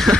he's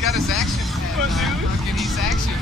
got his action pad. What, now. Look at his action.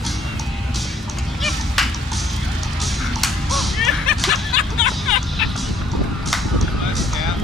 Must got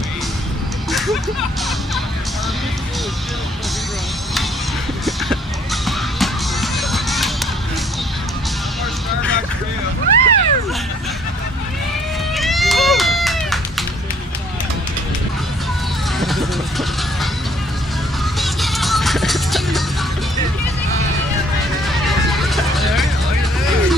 me.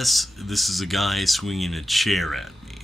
yes, this is a guy swinging a chair at me.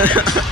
Ha ha ha.